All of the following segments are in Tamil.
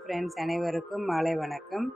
ஃப்ரெண்ட்ஸ் அனைவருக்கும் மாலை வணக்கம்.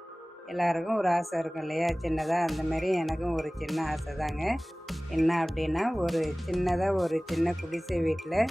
எல்லாருக்கும் ஒரு ஆசை இருக்கும் இல்லையா? சின்னதாக அந்த மாதிரி எனக்கும் ஒரு சின்ன ஆசை தாங்க. என்ன அப்படின்னா ஒரு சின்னதாக ஒரு சின்ன குடிசை வீட்டில்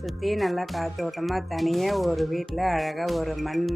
சுற்றி நல்லா காற்றோட்டமாக தனியாக ஒரு வீட்டில் அழகாக ஒரு மண்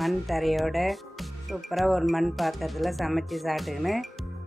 மண் தரையோட சூப்பராக ஒரு மண் பாத்திரத்தில் சமைச்சு சாப்பிட்டுக்கின்னு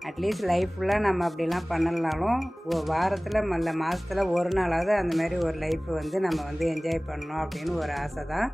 அட்லீஸ்ட் லைஃப் ஃபுல்லாக நம்ம அப்படிலாம் பண்ணலனாலும் வாரத்தில் மல்ல மாதத்தில் ஒரு நாளாவது அந்த மாதிரி ஒரு லைஃப் வந்து நம்ம வந்து என்ஜாய் பண்ணணும் அப்படின்னு ஒரு ஆசை தான்.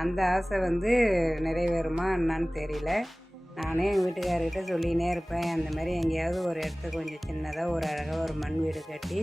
அந்த ஆசை வந்து நிறைவேறுமா என்னான்னு தெரியல. நானே எங்கள் வீட்டுக்காரர்கிட்ட சொல்லினே இருப்பேன். அந்த மாதிரி எங்கேயாவது ஒரு இடத்த கொஞ்சம் சின்னதாக ஒரு அழகாக ஒரு மண் வீடு கட்டி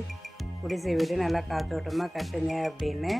குடிசை வீடு நல்லா காத்தோட்டமாக கட்டுங்க அப்படின்னு.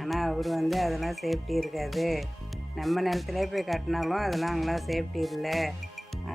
ஆனால் அவர் வந்து அதெல்லாம் சேஃப்டி இருக்காது. நம்ம நிலத்துலேயே போய் கட்டினாலும் அதெல்லாம் அங்கெல்லாம் சேஃப்டி இல்லை.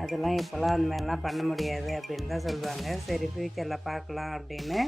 அதெல்லாம் இப்போல்லாம் அந்த மாதிரிலாம் பண்ண முடியாது அப்படின்னு தான் சொல்லுவாங்க. சரி ஃப்யூச்சரில் பார்க்கலாம் அப்படின்னு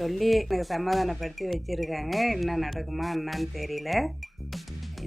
சொல்லி எனக்கு சமாதானப்படுத்தி வச்சுருக்காங்க. என்ன நடக்குமா என்னான்னு தெரியல.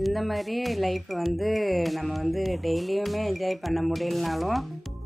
இந்த மாதிரி லைஃப் வந்து நம்ம வந்து டெய்லியுமே என்ஜாய் பண்ண முடியலனாலும்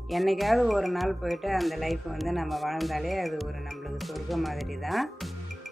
என்னைக்காவது ஒரு நாள் போயிட்டு அந்த லைஃப் வந்து நம்ம வாழ்ந்தாலே அது ஒரு நம்மளுக்கு சொர்க்கம் மாதிரி தான்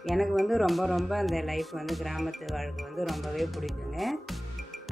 எனக்கு வந்து ரொம்ப ரொம்ப அந்த லைஃப் வந்து கிராமத்து வாழ்க்கை வந்து ரொம்பவே பிடிக்குங்க.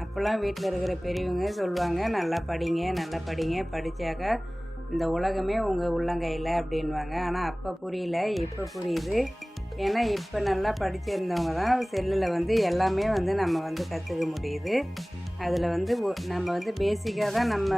அப்போல்லாம் வீட்டில் இருக்கிற பெரியவங்க சொல்லுவாங்க நல்லா படிங்க நல்லா படிங்க படித்தாக்கா இந்த உலகமே உங்கள் உள்ளங்கையில் அப்படின்வாங்க ஆனால் அப்போ புரியல இப்போ புரியுது. ஏன்னா இப்போ நல்லா படிச்சிருந்தவங்க தான் செல்லில் வந்து எல்லாமே வந்து நம்ம வந்து கற்றுக்க முடியுது. அதில் வந்து ஒ- நம்ம வந்து பேசிக்காக தான் நம்ம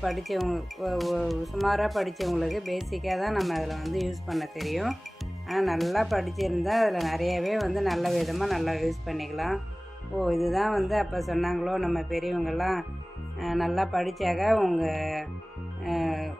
படித்தவங்க சுமாராக படித்தவங்களுக்கு பேசிக்காக தான் நம்ம அதில் வந்து யூஸ் பண்ண தெரியும். ஆனால் நல்லா படிச்சிருந்தால் அதில் நிறையவே வந்து நல்ல விதமாக நல்லா யூஸ் பண்ணிக்கலாம். ஓ இதுதான் வந்து அப்போ சொன்னாங்களோ நம்ம பெரியவங்கள்லாம் நல்லா படித்தாக்க உங்கள்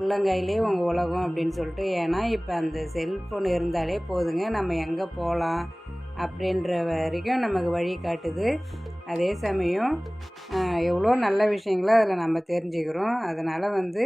உள்ளங்கையிலே உங்கள் உலகம் அப்படின்னு சொல்லிட்டு ஏன்னா இப்போ அந்த செல்ஃபோன் இருந்தாலே போதுங்க. நம்ம எங்கே போகலாம் அப்படின்ற வரைக்கும் நமக்கு வழி காட்டுது. அதே சமயம் எவ்வளோ நல்ல விஷயங்களை அதில் நம்ம தெரிஞ்சுக்கிறோம். அதனால் வந்து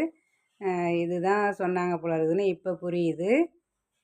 இதுதான் சொன்னாங்க போல இருக்குதுன்னு இப்போ புரியுது.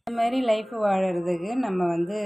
இந்த மாதிரி லைஃப் வாழறதுக்கு நம்ம வந்து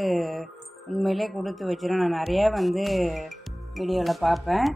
உண்மையிலே கொடுத்து வச்சிடும் நான் நிறையா வந்து வீடியோவில் பார்ப்பேன்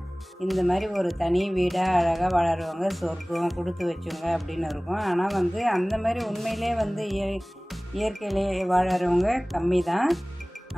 இந்த மாதிரி ஒரு தனி வீடாக அழகாக வளருவாங்க சொர்க்கம் கொடுத்து வச்சுங்க அப்படின்னு இருக்கும். ஆனால் வந்து அந்த மாதிரி உண்மையிலே வந்து இய இயற்கையிலே வாழறவங்க கம்மி தான்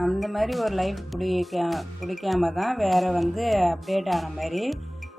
அந்த மாதிரி ஒரு லைஃப் பிடிக்க பிடிக்காம தான் வேறு வந்து அப்டேட் ஆன மாதிரி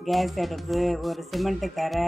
கேஸ் அடுப்பு ஒரு சிமெண்ட்டு தரை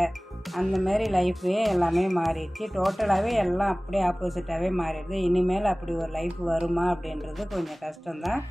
அந்த மாதிரி லைஃபே எல்லாமே மாறிடுச்சு. டோட்டலாகவே எல்லாம் அப்படியே ஆப்போசிட்டாகவே மாறிடுது. இனிமேல் அப்படி ஒரு லைஃப் வருமா அப்படின்றது கொஞ்சம் கஷ்டம்தான்.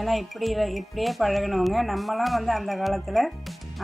ஏன்னா இப்படி இப்படியே பழகினவங்க நம்மலாம் வந்து அந்த காலத்தில்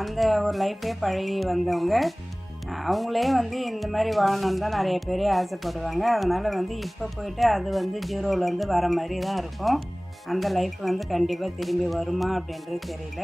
அந்த ஒரு லைஃப்பே பழகி வந்தவங்க. அவங்களே வந்து இந்த மாதிரி வாழணும்னு தான் நிறைய பேர் ஆசைப்படுவாங்க. அதனால் வந்து இப்போ போயிட்டு அது வந்து ஜீரோலேருந்து வர மாதிரி தான் இருக்கும். அந்த லைஃப் வந்து கண்டிப்பாக திரும்பி வருமா அப்படின்றது தெரியல.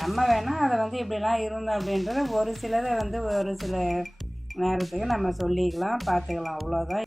நம்ம வேணால் அதை வந்து இப்படிலாம் இருந்தோம் அப்படின்றத ஒரு சிலதை வந்து ஒரு சில நேரத்துக்கு நம்ம சொல்லிக்கலாம் பார்த்துக்கலாம். அவ்வளோதான்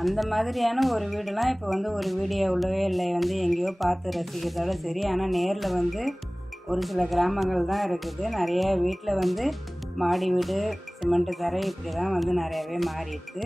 அந்த மாதிரியான ஒரு வீடுலாம் இப்போ வந்து ஒரு வீடியோவிலவே இல்லை. வந்து எங்கேயோ பார்த்து ரசிக்கிறதோட சரி. ஆனால் நேரில் வந்து ஒரு சில கிராமங்கள் தான் இருக்குது. நிறைய வீட்டில் வந்து மாடி வீடு சிமெண்ட்டு தரை இப்படி தான் வந்து நிறையவே மாறிடுது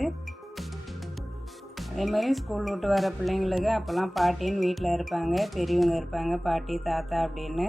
அதேமாதிரி ஸ்கூல் விட்டு வர பிள்ளைங்களுக்கு அப்போல்லாம் பாட்டின்னு வீட்டில் இருப்பாங்க. பெரியவங்க இருப்பாங்க. பாட்டி தாத்தா அப்படின்னு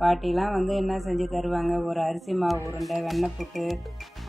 பாட்டிலாம் வந்து என்ன செஞ்சு தருவாங்க? ஒரு அரிசி மாவு உருண்டை வெண்ணெய் புட்டு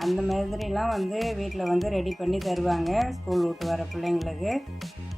அந்த மாதிரிலாம் வந்து வீட்டில் வந்து ரெடி பண்ணி தருவாங்க. ஸ்கூல் விட்டு வர பிள்ளைங்களுக்கு.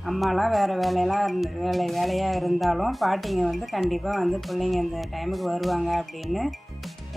அம்மாலாம் வேறு வேலையெல்லாம் இருந்த வேலை வேலையாக இருந்தாலும் பாட்டிங்க வந்து கண்டிப்பாக வந்து பிள்ளைங்க இந்த டைமுக்கு வருவாங்க அப்படின்னு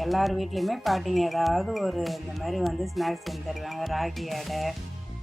எல்லார் வீட்லேயுமே பாட்டிங்க ஏதாவது ஒரு இந்த மாதிரி வந்து ஸ்நாக்ஸ் செஞ்சு தருவாங்க. ராகி அடை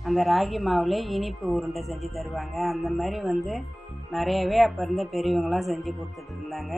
அந்த ராகி மாவுலே இனிப்பு உருண்டை செஞ்சு தருவாங்க. அந்த மாதிரி வந்து நிறையவே அப்போ இருந்த பெரியவங்களாம் செஞ்சு கொடுத்துட்டு இருந்தாங்க.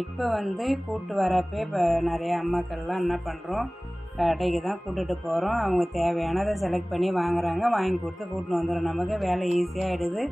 இப்போ வந்து கூப்பிட்டு வரப்பே இப்போ நிறைய அம்மாக்கள்லாம் என்ன பண்ணுறோம் கடைக்கு தான் கூட்டுட்டு போகிறோம். அவங்க தேவையானதை செலக்ட் பண்ணி வாங்குறாங்க. வாங்கி கொடுத்து கூட்டின்னு வந்துடும் நமக்கு வேலை ஈஸியாக ஆகிடுது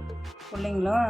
பிள்ளைங்களும்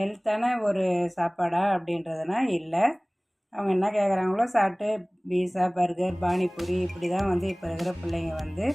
ஹெல்த்தான ஒரு சாப்பாடா அப்படின்றதுனா இல்லை. அவங்க என்ன கேட்குறாங்களோ சாப்பிட்டு பீஸா பர்கர் பானிபூரி இப்படி தான் வந்து இப்போ இருக்கிற பிள்ளைங்க வந்து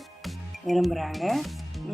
விரும்புகிறாங்க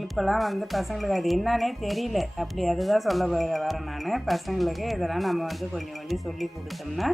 இப்போல்லாம் வந்து பசங்களுக்கு அது என்னன்னே தெரியல. அப்படி அதுதான் சொல்ல வரேன் நான். பசங்களுக்கு இதெல்லாம் நம்ம வந்து கொஞ்சம் கொஞ்சம் சொல்லி கொடுத்தோம்னா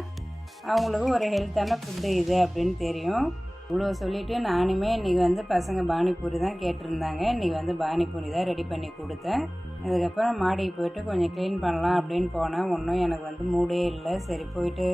அவங்களுக்கு ஒரு ஹெல்த்தான ஃபுட்டு இது அப்படின்னு தெரியும். இவ்வளோ சொல்லிவிட்டு நானுமே இன்றைக்கி வந்து பசங்க பானிபூரி தான் கேட்டிருந்தாங்க. இன்றைக்கி வந்து பானிபூரி தான் ரெடி பண்ணி கொடுத்தேன். அதுக்கப்புறம் மாடிக்கு போயிட்டு கொஞ்சம் க்ளீன் பண்ணலாம் அப்படின்னு போனேன். ஒன்றும் எனக்கு வந்து மூடே இல்லை. சரி போயிட்டு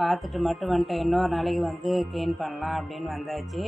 பார்த்துட்டு மட்டும் வந்துட்டேன். இன்னொரு நாளைக்கு வந்து க்ளீன் பண்ணலாம் அப்படின்னு வந்தாச்சு.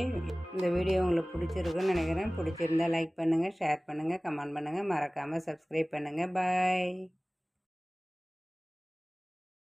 இந்த வீடியோ உங்களுக்கு பிடிச்சிருக்குன்னு நினைக்கிறேன். பிடிச்சிருந்தா லைக் பண்ணுங்கள் ஷேர் பண்ணுங்கள் கமெண்ட் பண்ணுங்கள் மறக்காமல் சப்ஸ்கிரைப் பண்ணுங்கள் பாய்